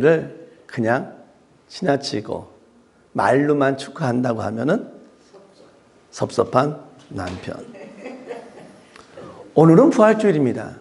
를 그냥 지나치고 말로만 축하한다고 하면은 섭섭한 남편. 오늘은 부활주일입니다.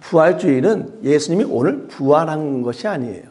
부활주일은 예수님이 오늘 부활한 것이 아니에요.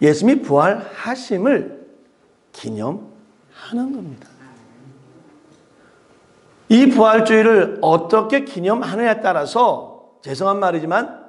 예수님이 부활하심을 기념하는 겁니다. 이 부활주일을 어떻게 기념하느냐에 따라서 죄송한 말이지만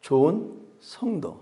좋은 성도,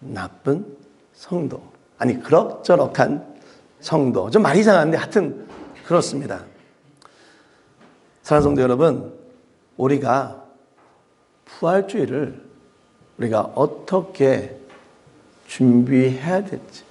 나쁜 성도, 아니 그럭저럭한 성도, 좀 말이 이상한데 하여튼 그렇습니다. 사랑하는 성도 여러분, 우리가 부활주의를 우리가 어떻게 준비해야 될지,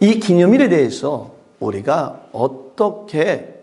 이 기념일에 대해서 우리가 어떻게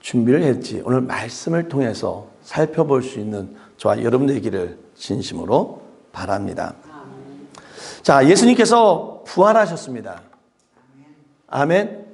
준비를 했지 오늘 말씀을 통해서 살펴볼 수 있는 저와 여러분들 되기를 진심으로 바랍니다. 자, 예수님께서 부활하셨습니다. 아멘.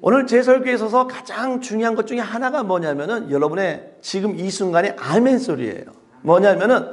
오늘 제 설교에 있어서 가장 중요한 것 중에 하나가 뭐냐면은 여러분의 지금 이 순간의 아멘 소리예요. 뭐냐면은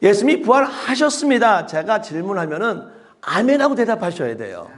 예수님이 부활하셨습니다. 제가 질문하면은 아멘하고 대답하셔야 돼요.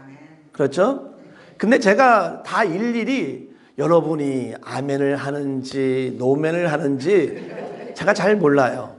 그렇죠? 근데 제가 다 일일이 여러분이 아멘을 하는지 노멘을 하는지 제가 잘 몰라요.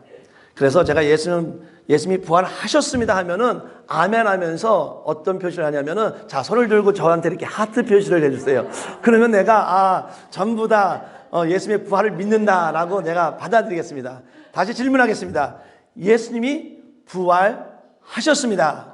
그래서 제가 예수님 예수님이 부활하셨습니다 하면은 아멘 하면서 어떤 표시를 하냐면은 자 손을 들고 저한테 이렇게 하트 표시를 해주세요. 그러면 내가 아 전부 다 어, 예수님의 부활을 믿는다라고 내가 받아들이겠습니다. 다시 질문하겠습니다. 예수님이 부활하셨습니다.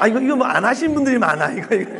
아 이거 이거 뭐 안 하신 분들이 많아 이거 이거.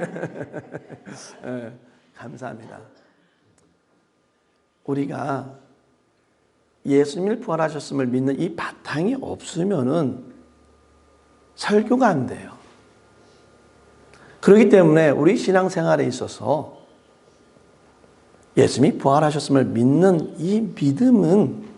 예, 감사합니다. 우리가 예수님을 부활하셨음을 믿는 이 바탕이 없으면은 설교가 안 돼요. 그렇기 때문에 우리 신앙생활에 있어서 예수님이 부활하셨음을 믿는 이 믿음은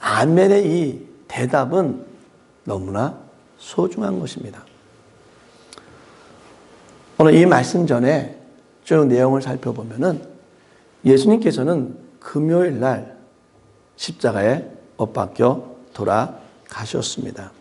아멘의 이 대답은 너무나 소중한 것입니다. 오늘 이 말씀 전에 쭉 내용을 살펴보면은 예수님께서는 금요일 날 십자가에 못 박혀 돌아가셨습니다.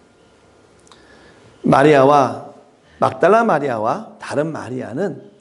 마리아와 막달라 마리아와 다른 마리아는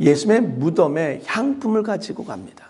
예수님의 무덤에 향품을 가지고 갑니다.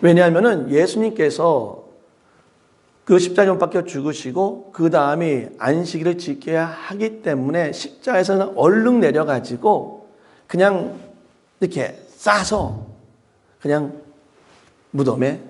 왜냐하면 예수님께서 그 십자가에 못 박혀 죽으시고 그 다음에 안식일을 지켜야 하기 때문에 십자가에서는 얼른 내려가지고 그냥 이렇게 싸서 그냥 무덤에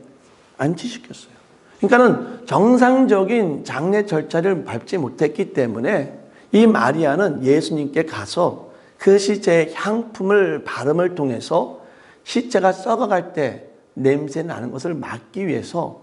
안치시켰어요. 그러니까는 정상적인 장례 절차를 밟지 못했기 때문에 이 마리아는 예수님께 가서 그 시체의 향품을 바름을 통해서 시체가 썩어갈 때 냄새 나는 것을 막기 위해서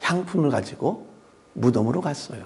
향품을 가지고 무덤으로 갔어요.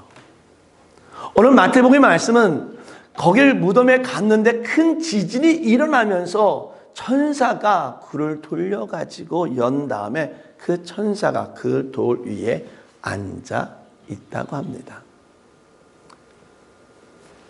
오늘 마태복음 말씀은 거길 무덤에 갔는데 큰 지진이 일어나면서 천사가 굴을 돌려가지고 연 다음에 그 천사가 그 돌 위에 앉아 있다고 합니다.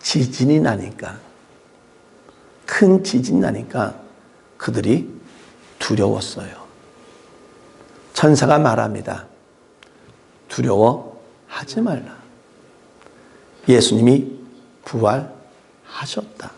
지진이 나니까, 큰 지진이 나니까 그들이 두려웠어요. 천사가 말합니다. 두려워하지 말라. 예수님이 부활 하셨다.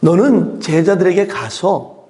너는 제자들에게 가서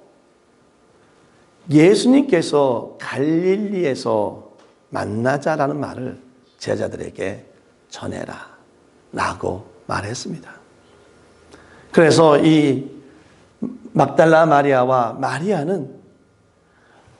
예수님께서 갈릴리에서 만나자라는 말을 제자들에게 전해라. 라고 말했습니다. 그래서 이 막달라 마리아와 마리아는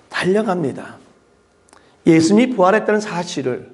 달려갑니다. 예수님이 부활했다는 사실을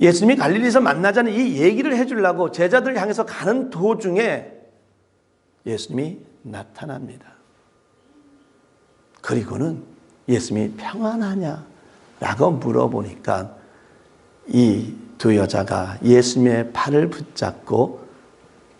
예수님이 갈릴리에서 만나자는 이 얘기를 해주려고 제자들을 향해서 가는 도중에 예수님이 나타납니다. 그리고는 예수님이 평안하냐? 라고 물어보니까 이 두 여자가 예수님의 팔을 붙잡고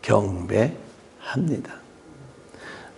경배합니다.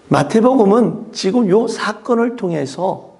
마태복음은 지금 요 사건을 통해서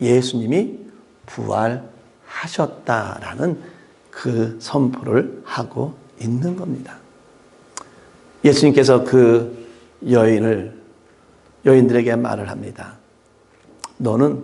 예수님이 부활하셨다라는 그 선포를 하고 있는 겁니다. 예수님께서 그 여인을 여인들에게 말을 합니다. 너는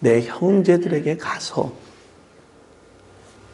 내 형제들에게 가서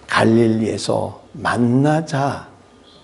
갈릴리에서 만나자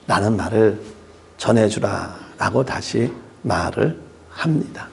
라는 말을 전해주라 라고 다시 말을 합니다.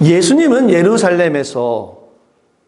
예수님은 예루살렘에서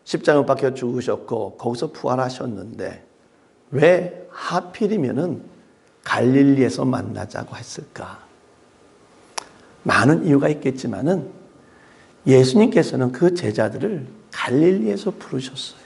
십자가 박혀 죽으셨고 거기서 부활하셨는데 왜 하필이면은 갈릴리에서 만나자고 했을까? 많은 이유가 있겠지만은 예수님께서는 그 제자들을 갈릴리에서 부르셨어요.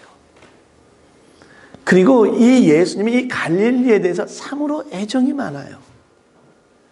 그리고 이 예수님이 이 갈릴리에 대해서 참으로 애정이 많아요.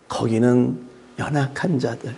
거기는 연약한 자들,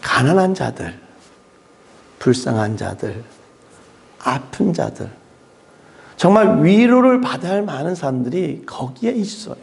가난한 자들, 불쌍한 자들, 아픈 자들, 정말 위로를 받아야 할 많은 사람들이 거기에 있어요.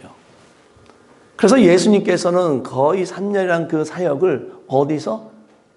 그래서 예수님께서는 거의 3년이란 그 사역을 어디서?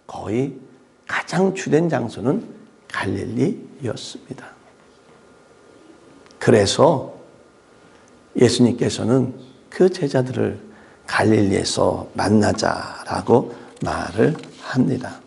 거의 가장 주된 장소는 갈릴리였습니다. 그래서 예수님께서는 그 제자들을 갈릴리에서 만나자라고 말을 합니다.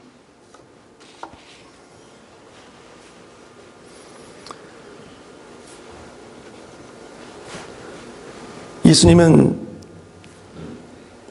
예수님은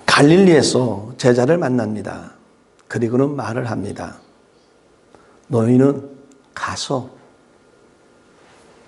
갈릴리에서 제자를 만납니다. 그리고는 말을 합니다. 너희는 가서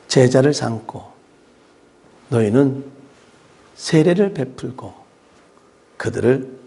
제자를 삼고 너희는 세례를 베풀고 그들을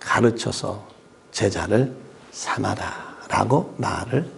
가르쳐서 제자를 삼아라 라고 말을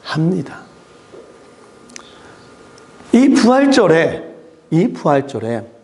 합니다. 이 부활절에 이 부활절에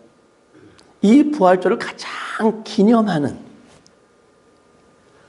이 부활절을 가장 기념하는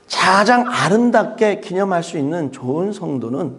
가장 아름답게 기념할 수 있는 좋은 성도는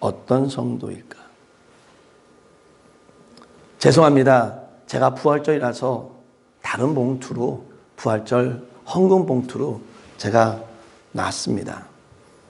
어떤 성도일까? 죄송합니다. 제가 부활절이라서 다른 봉투로 부활절 헌금 봉투로 제가 놨습니다.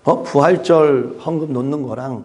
어, 부활절 헌금 놓는 거랑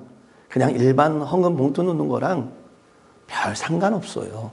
그냥 일반 헌금 봉투 놓는 거랑 별 상관없어요.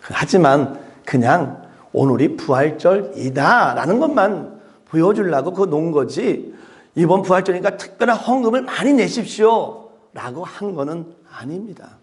하지만 그냥 오늘이 부활절이다 라는 것만 보여주려고 그거 놓은 거지 이번 부활절이니까 특별한 헌금을 많이 내십시오 라고 한 거는 아닙니다.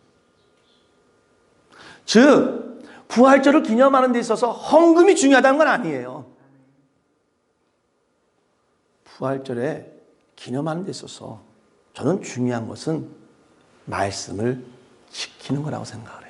즉 부활절을 기념하는 데 있어서 헌금이 중요하다는 건 아니에요. 부활절에 기념하는 데 있어서 저는 중요한 것은 말씀을 지키는 거라고 생각을 해요.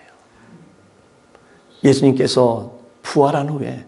예수님께서 부활한 후에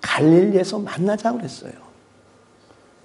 갈릴리에서 만나자고 그랬어요.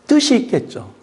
뜻이 있겠죠.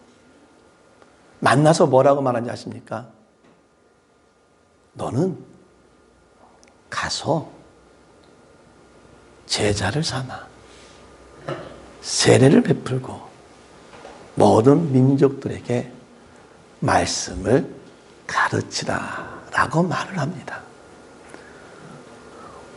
만나서 뭐라고 말하는지 아십니까? 너는 가서 제자를 삼아 세례를 베풀고 모든 민족들에게 말씀을 가르치라 라고 말을 합니다.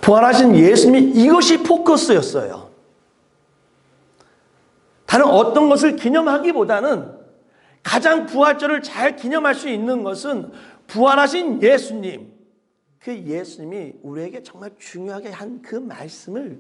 부활하신 예수님이 이것이 포커스였어요. 다른 어떤 것을 기념하기보다는 가장 부활절을 잘 기념할 수 있는 것은 부활하신 예수님, 그 예수님이 우리에게 정말 중요하게 한 그 말씀을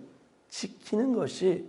지키는 것이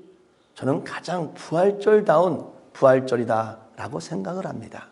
저는 가장 부활절다운 부활절이다라고 생각을 합니다.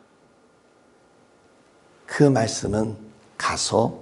그 말씀은 가서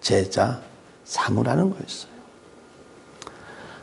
제자 삼으라는 거였어요.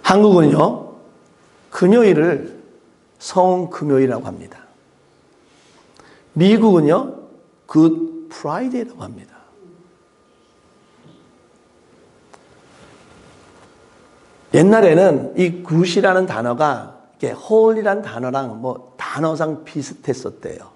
한국은요, 금요일을 성 금요일이라고 합니다. 미국은요, 굿 프라이데이라고 합니다. 옛날에는 이 굿이라는 단어가 이게 홀이란 단어랑 뭐 단어상 비슷했었대요.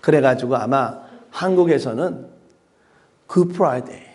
그래가지고 아마 한국에서는 굿 프라이데이.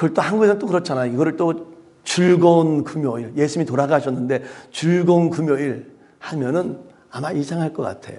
그걸 또 한국에서는 또 그렇잖아요. 이거를 또 즐거운 금요일. 예수님이 돌아가셨는데 즐거운 금요일 하면은 아마 이상할 것 같아요.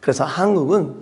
그래서 한국은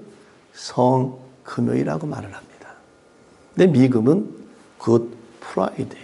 성 금요일이라고 말을 합니다. 근데 미국은 굿 프라이데이.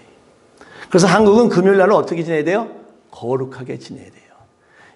그래서 한국은 금요일 날을 어떻게 지내야 돼요? 거룩하게 지내야 돼요.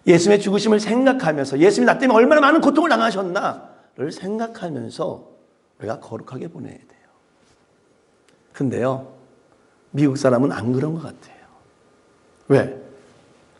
예수님의 죽으심을 생각하면서 예수님이 나 때문에 얼마나 많은 고통을 당하셨나를 생각하면서 우리가 거룩하게 보내야 돼요. 근데요, 미국 사람은 안 그런 것 같아요. 왜?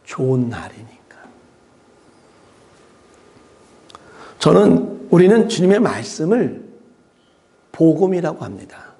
좋은 날이니까. 저는 우리는 주님의 말씀을 복음이라고 합니다.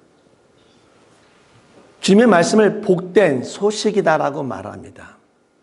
주님의 말씀을 복된 소식이다라고 말합니다.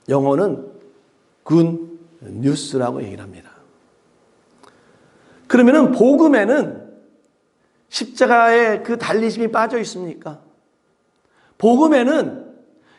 영어는 good news라고 얘기를 합니다. 그러면은 복음에는 십자가에 그 달리심이 빠져 있습니까? 복음에는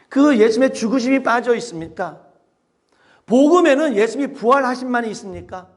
그 예수님의 죽으심이 빠져 있습니까? 복음에는 예수님이 부활하심만이 있습니까?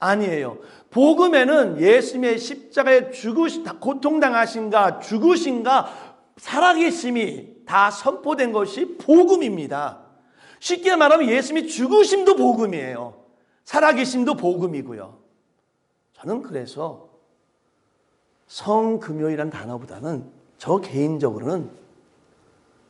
아니에요. 복음에는 예수님의 십자가에 죽으신, 고통당하신가, 죽으신가, 살아계심이 다 선포된 것이 복음입니다. 쉽게 말하면 예수님이 죽으심도 복음이에요. 살아계심도 복음이고요. 저는 그래서 성금요이란 단어보다는 저 개인적으로는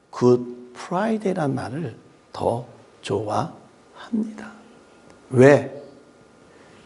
굿 프라이데란 말을 더 좋아합니다. 왜?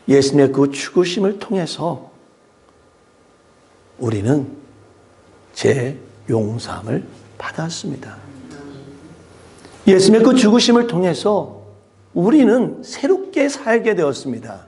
예수님의 그 죽으심을 통해서 우리는 제 용서함을 받았습니다. 예수님의 그 죽으심을 통해서 우리는 새롭게 살게 되었습니다.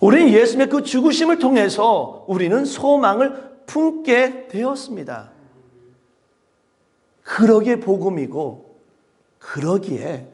우리는 예수님의 그 죽으심을 통해서 우리는 소망을 품게 되었습니다. 그러기에 복음이고 그러기에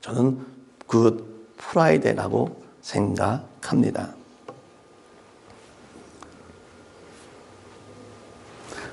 저는 그 프라이데라고 생각합니다.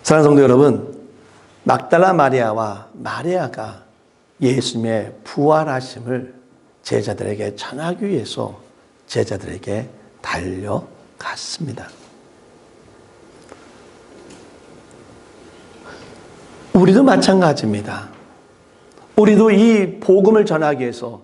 사랑하는 성도 여러분, 막달라 마리아와 마리아가 예수님의 부활하심을 제자들에게 전하기 위해서 제자들에게 달려갔습니다. 우리도 마찬가지입니다. 우리도 이 복음을 전하기 위해서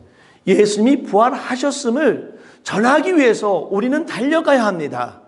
예수님이 부활하셨음을 전하기 위해서 우리는 달려가야 합니다.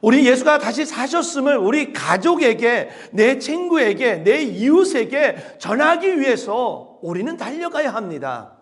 우리 예수가 다시 사셨음을 우리 가족에게, 내 친구에게, 내 이웃에게 전하기 위해서 우리는 달려가야 합니다.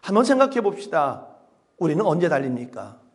한번 생각해 봅시다. 우리는 언제 달립니까?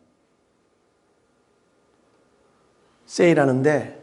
세일하는데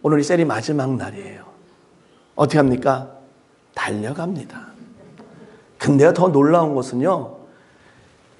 오늘이 세일이 마지막 날이에요. 어떻게 합니까? 달려갑니다. 근데요, 더 놀라운 것은요,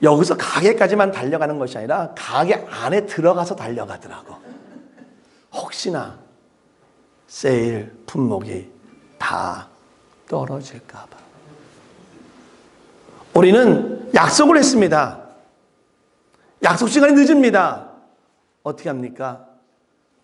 여기서 가게까지만 달려가는 것이 아니라 가게 안에 들어가서 달려가더라고. 혹시나 세일 품목이 다 떨어질까봐. 우리는 약속을 했습니다. 약속 시간이 늦습니다. 어떻게 합니까?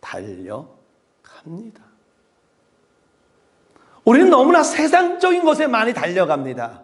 달려갑니다. 우리는 너무나 세상적인 것에 많이 달려갑니다.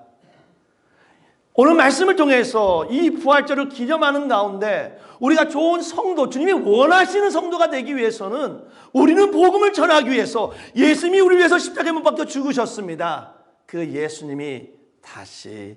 오늘 말씀을 통해서 이 부활절을 기념하는 가운데 우리가 좋은 성도, 주님이 원하시는 성도가 되기 위해서는 우리는 복음을 전하기 위해서 예수님이 우리 위해서 십자가에 못 박혀 죽으셨습니다. 그 예수님이 다시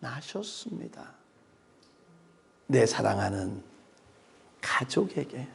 살아나셨습니다. 내 사랑하는 가족에게,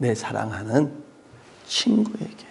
내 사랑하는 친구에게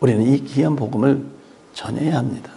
우리는 이 귀한 복음을 전해야 합니다.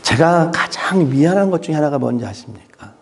제가 가장 미안한 것 중에 하나가 뭔지 아십니까?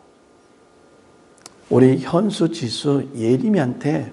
우리 현수, 지수, 예림이한테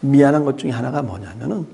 미안한 것 중에 하나가 뭐냐면은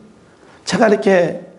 제가 이렇게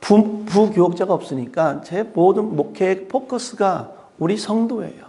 부, 부교육자가 없으니까 제 모든 목회 포커스가 우리 성도예요.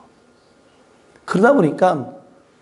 그러다 보니까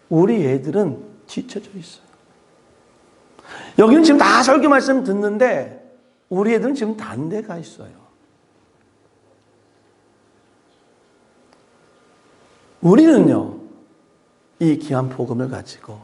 우리 애들은 지쳐져 있어요. 여기는 지금 다 설교 말씀 듣는데 우리 애들은 지금 단데 가 있어요. 우리는요, 이 귀한 복음을 가지고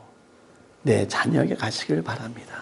내 자녀에게 가시길 바랍니다.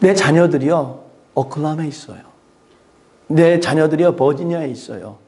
내 자녀들이요, 오클라홈에 있어요. 내 자녀들이요, 버지니아에 있어요.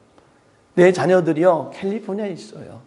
내 자녀들이요, 캘리포니아에 있어요.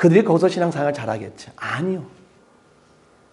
그들이 거기서 신앙생활 잘하겠지? 아니요.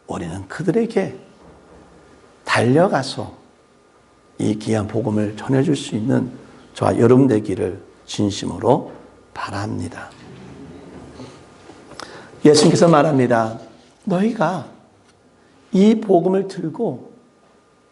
우리는 그들에게 달려가서 이 귀한 복음을 전해줄 수 있는 저와 여러분 되기를 진심으로 바랍니다. 예수님께서 말합니다. 너희가 이 복음을 들고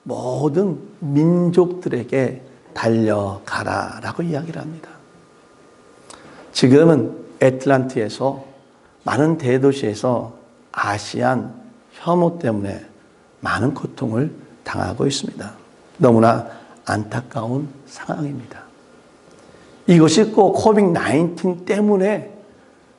모든 민족들에게 달려가라 라고 이야기를 합니다. 지금은 애틀란티에서 많은 대도시에서 아시안 혐오 때문에 많은 고통을 당하고 있습니다. 너무나 안타까운 상황입니다. 이것이 꼭 코빅-19 때문에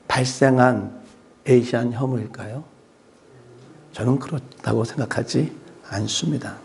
발생한 에이시안 혐오일까요? 저는 그렇다고 생각하지 않습니다.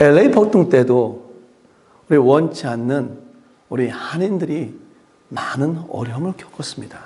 LA 폭동 때도 우리 원치 않는 우리 한인들이 많은 어려움을 겪었습니다.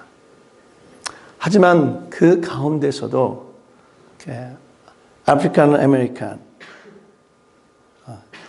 하지만 그 가운데서도 아프리칸 아메리칸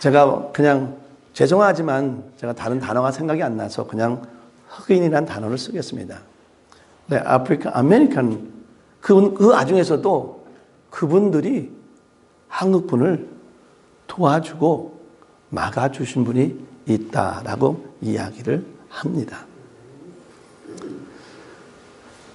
제가 그냥 죄송하지만 제가 다른 단어가 생각이 안 나서 그냥 흑인이라는 단어를 쓰겠습니다. 네, 아프리카 아메리칸 그, 그 와중에서도 그분들이 한국 분을 도와주고 막아주신 분이 있다라고 이야기를 합니다.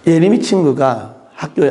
예림이 친구가 학교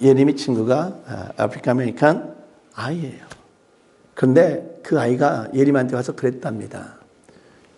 예림이 친구가 아프리카 아메리칸 아이예요. 그런데 그 아이가 예림한테 와서 그랬답니다.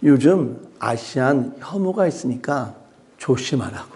요즘 아시안 혐오가 있으니까 조심하라고.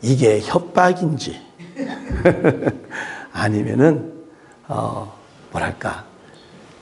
이게 협박인지 아니면은 어 뭐랄까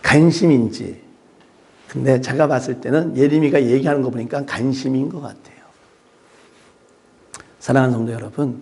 관심인지. 근데 제가 봤을 때는 예림이가 얘기하는 거 보니까 관심인 것 같아요. 사랑하는 성도 여러분,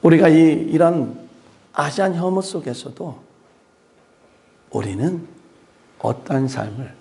우리가 이, 이런 아시안 혐오 속에서도 우리는 어떤 삶을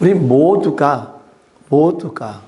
우리 모두가 모두가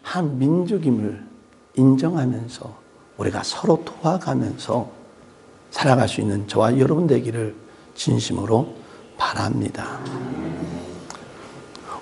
한 민족임을 인정하면서 우리가 서로 도와가면서 살아갈 수 있는 저와 여러분 되기를 진심으로 바랍니다.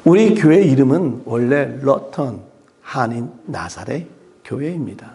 우리 교회 이름은 원래 러턴 한인 나사렛 교회입니다.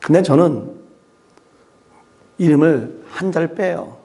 근데 저는 이름을 한달 빼요.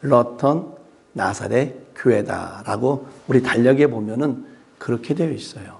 러턴 나사렛 교회다라고 우리 달력에 보면은 그렇게 되어 있어요.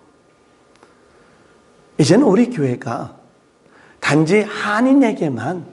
이제는 우리 교회가 단지 한인에게만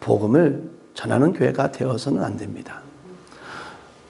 복음을 전하는 교회가 되어서는 안 됩니다.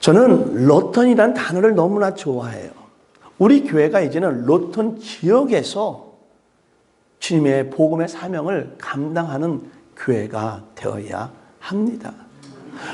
저는 로턴이라는 단어를 너무나 좋아해요. 우리 교회가 이제는 로턴 지역에서 주님의 복음의 사명을 감당하는 교회가 되어야 합니다.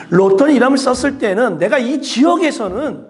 로턴 이름을 썼을 때는 내가 이 지역에서는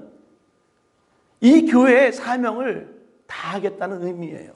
이 교회의 사명을 다하겠다는 의미예요.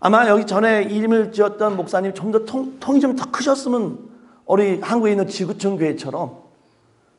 아마 여기 전에 이름을 지었던 목사님 좀 더 통이 좀 더 크셨으면 우리 한국에 있는 지구촌 교회처럼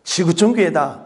지구촌 교회다.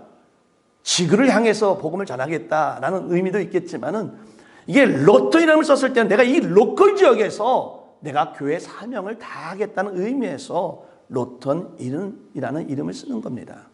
지구를 향해서 복음을 전하겠다라는 의미도 있겠지만은 이게 로또 이름을 썼을 때는 내가 이 로컬 지역에서 내가 교회 사명을 다하겠다는 의미에서 로턴 이름이라는 이름을 쓰는 겁니다.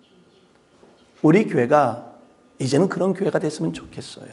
우리 교회가 이제는 그런 교회가 됐으면 좋겠어요.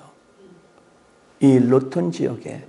이 로턴 지역에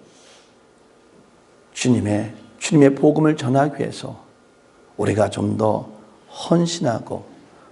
주님의 주님의 복음을 전하기 위해서 우리가 좀 더 헌신하고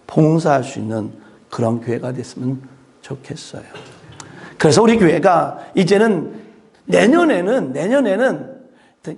봉사할 수 있는 그런 교회가 됐으면 좋겠어요. 그래서 우리 교회가 이제는 내년에는 내년에는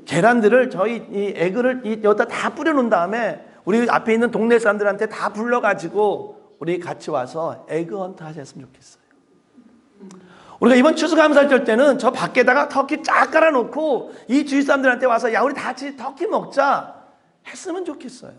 계란들을 저희 이 에그를 여기다 다 뿌려놓은 다음에 우리 앞에 있는 동네 사람들한테 다 불러가지고 우리 같이 와서 에그 헌트 하셨으면 좋겠어요. 우리가 이번 추수감사절 때는 저 밖에다가 터키 쫙 깔아놓고 이 주위 사람들한테 와서 야 우리 다 같이 터키 먹자 했으면 좋겠어요.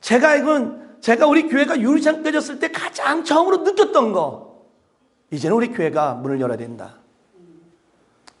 제가 이건 제가 우리 교회가 유리창 깨졌을 때 가장 처음으로 느꼈던 거 이제는 우리 교회가 문을 열어야 된다.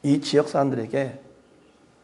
이 지역 사람들에게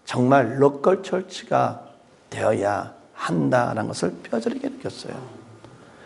정말 로컬 철치가 되어야 한다라는 것을 뼈저리게 느꼈어요.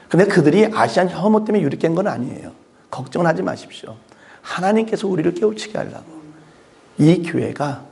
근데 그들이 아시안 혐오 때문에 유리깬 건 아니에요. 걱정은 하지 마십시오. 하나님께서 우리를 깨우치게 하려고 이 교회가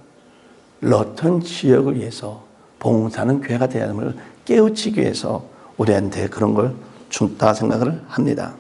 러턴 지역을 위해서 봉사하는 교회가 되야 함을 깨우치기 위해서 우리한테 그런 걸 준다 생각을 합니다.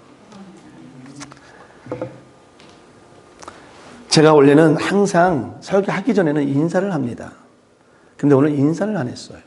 제가 원래는 항상 설교하기 전에는 인사를 합니다. 근데 오늘 인사를 안 했어요.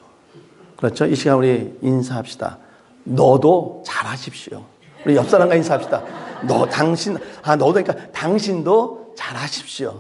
그렇죠? 이 시간 우리 인사합시다. 너도 잘하십시오. 우리 옆 사람과 인사합시다. 너 당신 아 너도 그러니까 당신도 잘하십시오.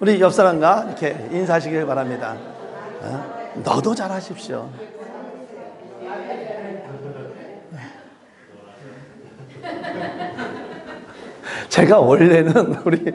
우리 옆 사람과 이렇게 인사하시길 바랍니다. 어? 너도 잘하십시오. 제가 원래는 우리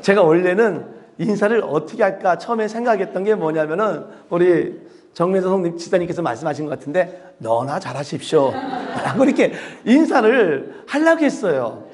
제가 원래는 인사를 어떻게 할까 처음에 생각했던 게 뭐냐면은 우리 정민서 성님 지사님께서 말씀하신 것 같은데 너나 잘하십시오 라고 이렇게 인사를 하려고 했어요.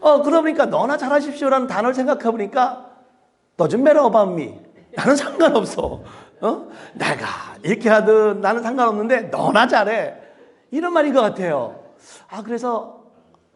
어, 그러니까 너나 잘하십시오라는 단어를 생각해 보니까 matter about me. 나는 상관없어. 어? 내가 이렇게 하든 나는 상관없는데 너나 잘해. 이런 말인 것 같아요. 아, 그래서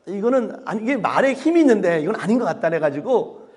이거는, 아니, 이게 말에 힘이 있는데 이건 아닌 것 같다 해가지고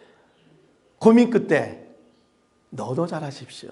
고민 끝에 너도 잘하십시오.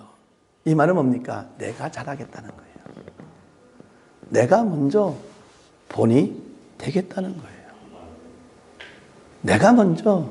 이 말은 뭡니까? 내가 잘하겠다는 거예요. 내가 먼저 본이 되겠다는 거예요. 내가 먼저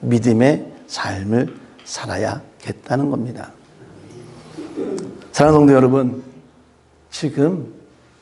믿음의 삶을 살아야겠다는 겁니다. 사랑하는 성도 여러분, 지금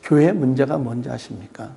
교회 문제가 뭔지 아십니까?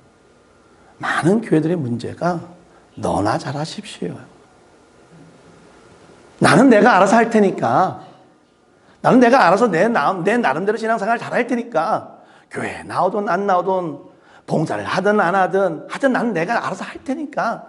많은 교회들의 문제가 너나 잘하십시오. 나는 내가 알아서 할 테니까. 나는 내가 알아서 내, 나, 내 나름대로 신앙생활 잘 할 테니까. 교회 나오든 안 나오든 봉사를 하든 안 하든 하든 나는 내가 알아서 할 테니까.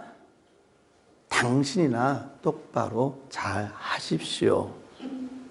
당신이나 똑바로 잘 하십시오.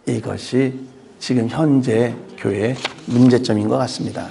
이것이 지금 현재 교회의 문제점인 것 같습니다.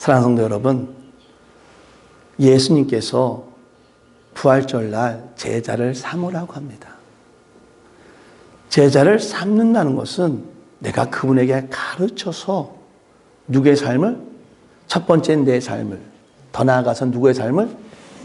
사랑하는 성도 여러분, 예수님께서 부활절 날 제자를 삼으라고 합니다. 제자를 삼는다는 것은 내가 그분에게 가르쳐서 누구의 삶을? 첫 번째 내 삶을, 더 나아가서 누구의 삶을?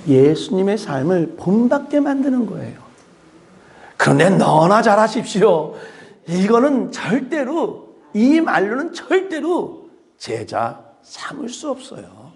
예수님의 삶을 본받게 만드는 거예요. 그런데 너나 잘하십시오. 이거는 절대로, 이 말로는 절대로 제자 삼을 수 없어요.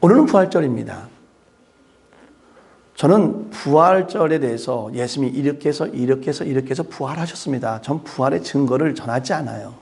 오늘은 부활절입니다. 저는 부활절에 대해서 예수님이 이렇게 해서 이렇게 해서 이렇게 해서 부활하셨습니다. 전 부활의 증거를 전하지 않아요.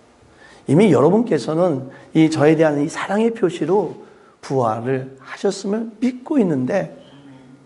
이미 여러분께서는 이 저에 대한 이 사랑의 표시로 부활을 하셨음을 믿고 있는데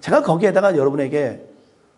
제가 거기에다가 여러분에게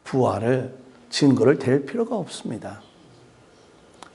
부활을 증거를 댈 필요가 없습니다.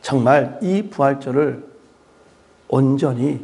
정말 이 부활절을 온전히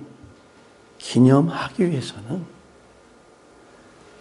기념하기 위해서는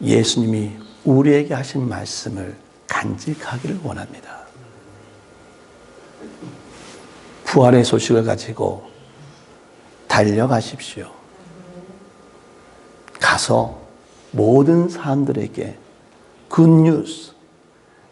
예수님이 우리에게 하신 말씀을 간직하기를 원합니다. 부활의 소식을 가지고 달려가십시오. 가서 모든 사람들에게 굿뉴스,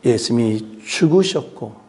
예수님이 죽으셨고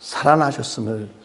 살아나셨음을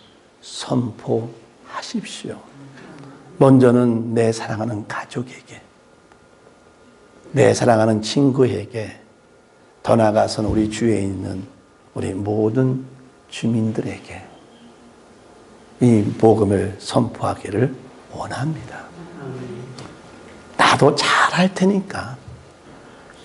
선포하십시오. 먼저는 내 사랑하는 가족에게, 내 사랑하는 친구에게, 더 나아가서는 우리 주위에 있는 우리 모든 주민들에게 이 복음을 선포하기를 원합니다. 나도 잘 할 테니까.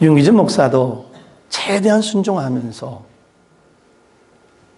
윤기준 목사도 최대한 순종하면서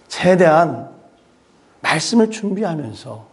최대한 말씀을 준비하면서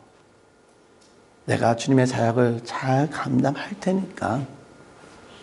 내가 주님의 사역을 잘 감당할 테니까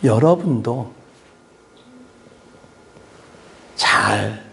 여러분도 잘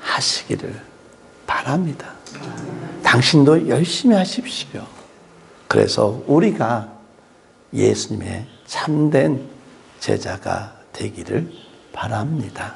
하시기를 바랍니다. 당신도 열심히 하십시오. 그래서 우리가 예수님의 참된 제자가 되기를 바랍니다.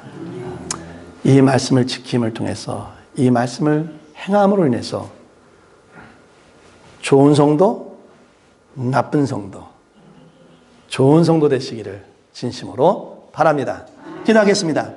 이 말씀을 지킴을 통해서 이 말씀을 행함으로 인해서 좋은 성도, 나쁜 성도, 좋은 성도 되시기를 진심으로 바랍니다. 기도하겠습니다.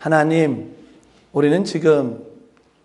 하나님, 우리는 지금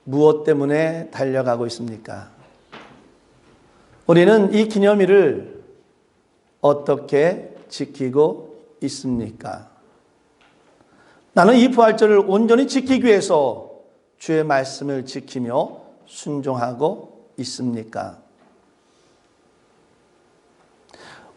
무엇 때문에 달려가고 있습니까? 우리는 이 기념일을 어떻게 지키고 있습니까? 나는 이 부활절을 온전히 지키기 위해서 주의 말씀을 지키며 순종하고 있습니까?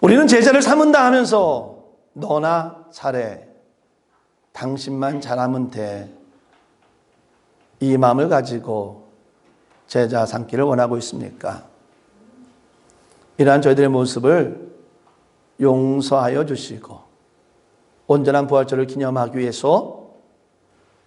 우리는 제자를 삼은다 하면서 너나 잘해. 당신만 잘하면 돼. 이 마음을 가지고 제자 삼기를 원하고 있습니까? 이러한 저희들의 모습을 용서하여 주시고 온전한 부활절을 기념하기 위해서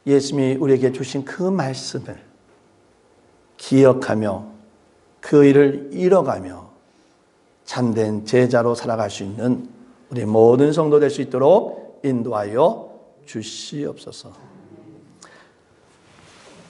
예수님이 우리에게 주신 그 말씀을 기억하며 그 일을 이뤄가며 참된 제자로 살아갈 수 있는 우리 모든 성도 될 수 있도록 인도하여 주시옵소서.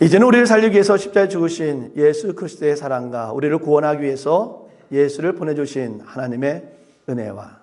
이제는 우리를 살리기 위해서 십자가에 죽으신 예수 그리스도의 사랑과 우리를 구원하기 위해서 예수를 보내주신 하나님의 은혜와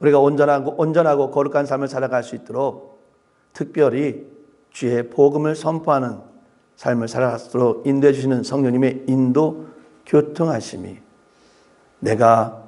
우리가 온전하고 온전하고 거룩한 삶을 살아갈 수 있도록 특별히 주의 복음을 선포하는 삶을 살아가도록 인도해 주시는 성령님의 인도 교통하심이 내가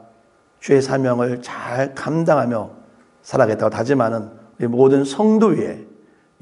주의 사명을 잘 감당하며 살아가겠다고 다짐하는 우리 모든 성도 위에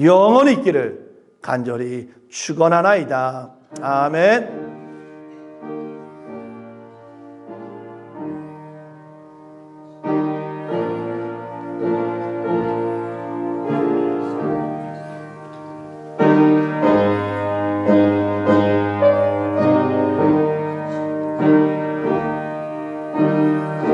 영원히 있기를 간절히 축원하나이다. 아멘.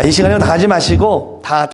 자, 이 시간에 나가지 마시고 다